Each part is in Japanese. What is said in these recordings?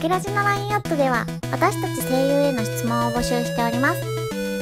キラジの LINE アットでは私たち声優への質問を募集しております。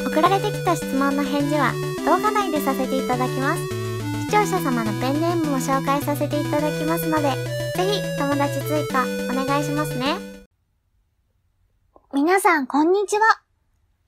送られてきた質問の返事は動画内でさせていただきます。視聴者様のペンネームも紹介させていただきますので、ぜひ友達追加お願いしますね。皆さん、こんにちは。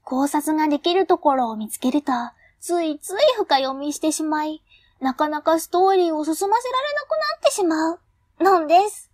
考察ができるところを見つけると、ついつい深読みしてしまい、なかなかストーリーを進ませられなくなってしまう、のんです。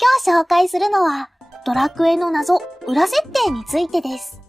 今日紹介するのは、ドラクエの謎、裏設定についてです。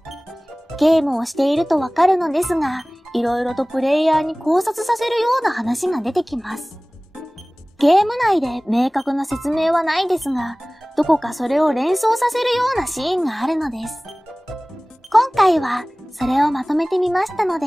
ゲームをしているとわかるのですが、いろいろとプレイヤーに考察させるような話が出てきます。ゲーム内で明確な説明はないですが、どこかそれを連想させるようなシーンがあるのです。今回はそれをまとめてみましたので、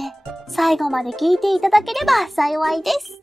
最後まで聞いていただければ幸いです。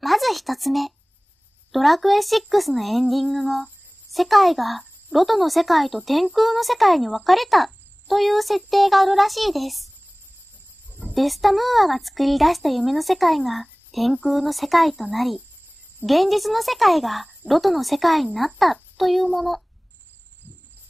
まず一つ目。ドラクエ6のエンディング後、世界がロトの世界と天空の世界に分かれたという設定があるらしいです。デスタムーアが作り出した夢の世界が天空の世界となり、現実の世界がロトの世界になったというもの。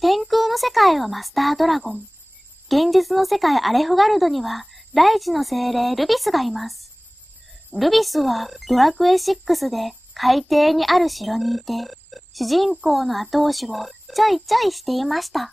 天空の世界はマスタードラゴン。現実の世界アレフガルドには大地の精霊ルビスがいます。ルビスはドラクエ6で海底にある城にいて、主人公の後押しをちょいちょいしていました。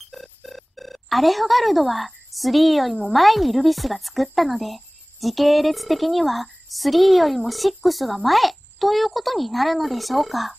アレフガルドは3よりも前にルビスが作ったので、時系列的には3よりも6が前ということになるのでしょうか。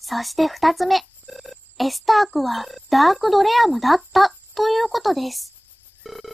そして二つ目、エスタークはダークドレアムだったということです。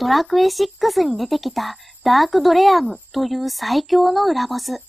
ドラクエ6に出てきたダークドレアムという最強の裏ボス。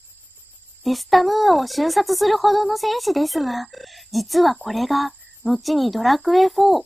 デスタムーアを瞬殺するほどの戦士ですが、実はこれが、後にドラクエ4、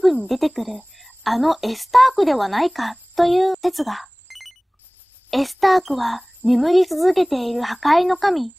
5に出てくる、あのエスタークではないか、という説が。エスタークは眠り続けている破壊の神。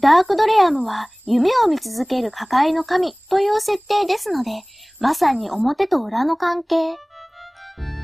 ダークドレアムは夢を見続ける破壊の神という設定ですので、まさに表と裏の関係。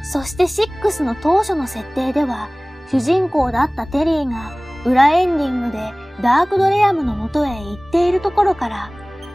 そして6の当初の設定では、主人公だったテリーが裏エンディングでダークドレアムの元へ行っているところから、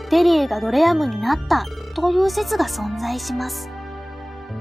テリーがドレアムになったという説が存在します。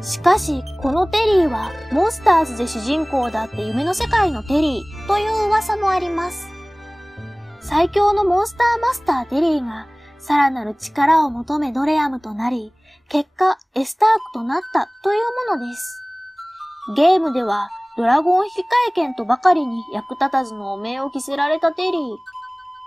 しかし、このテリーはモンスターズで主人公だって夢の世界のテリーという噂もあります。最強のモンスターマスターテリーがさらなる力を求めドレアムとなり、結果エスタークとなったというものです。ゲームではドラゴン引換券とばかりに役立たずの汚名を着せられたテリー。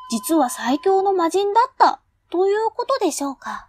実は最強の魔人だったということでしょうか。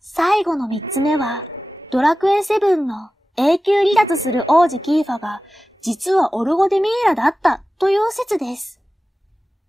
最後の三つ目は、ドラクエ7の永久離脱する王子キーファが実はオルゴデミーラだったという説です。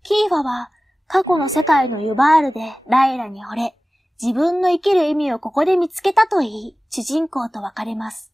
キーファは過去の世界のユバールでライラに惚れ、自分の生きる意味をここで見つけたと言い、主人公と別れます。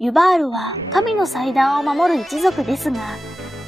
ユバールは神の祭壇を守る一族ですが、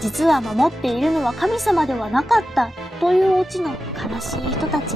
実は守っているのは神様ではなかったというオチの悲しい人たち。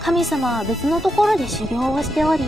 神様は別のところで修行をしており、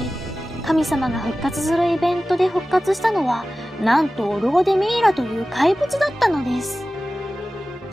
神様が復活するイベントで復活したのは、なんとオルゴデミーラという怪物だったのです。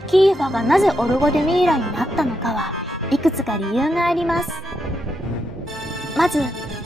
キーファがなぜオルゴデミーラになったのかは、いくつか理由があります。まず、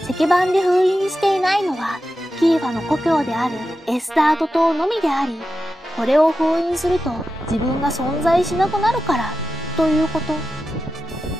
石板で封印していないのは、キーファの故郷であるエスタート島のみであり、これを封印すると自分が存在しなくなるからということ。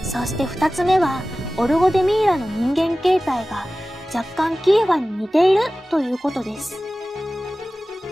そして二つ目は、オルゴデミーラの人間形態が若干キーファに似ているということです。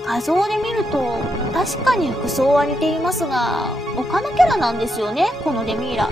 画像で見ると確かに服装は似ていますが、他のキャラなんですよね、このデミーラ。う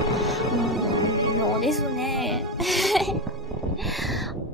ーん、微妙ですね。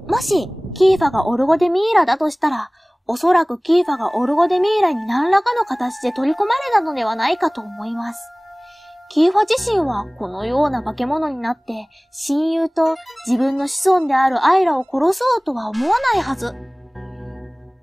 もし、キーファがオルゴデミーラだとしたら、おそらくキーファがオルゴデミーラに何らかの形で取り込まれたのではないかと思います。キーファ自身はこのような化け物になって親友と自分の子孫であるアイラを殺そうとは思わないはず。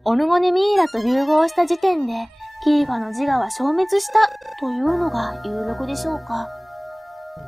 オルゴデミーラと融合した時点でキーファの自我は消滅したというのが有力でしょうか。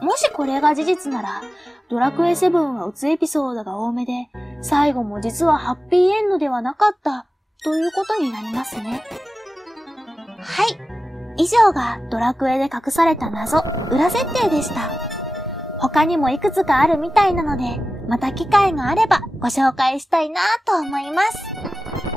もしこれが事実なら、ドラクエ7は打つエピソードが多めで、最後も実はハッピーエンドではなかったということになりますね。はい。以上がドラクエで隠された謎、裏設定でした。他にもいくつかあるみたいなので、また機会があればご紹介したいなと思います。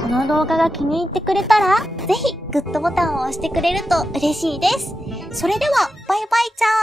この動画が気に入ってくれたら、ぜひグッドボタンを押してくれると嬉しいです。それでは、バイバイチャー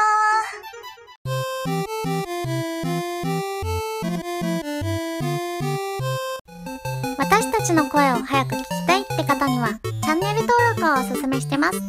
私たちの声を早く聞きたいって方には、チャンネル登録をおすすめしてます。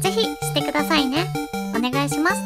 ぜひしてくださいね。お願いします。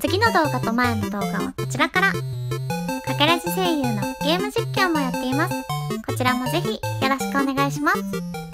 次の動画と前の動画はこちらから。かけらじ声優のゲーム実況もやっています。こちらもぜひよろしくお願いします。